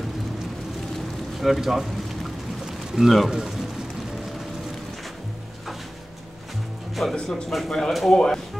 Sure. Should I be talking? No. Well, this looks much more. Oh. I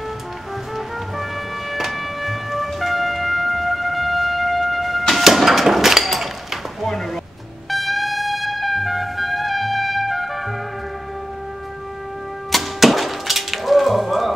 Oh, wow.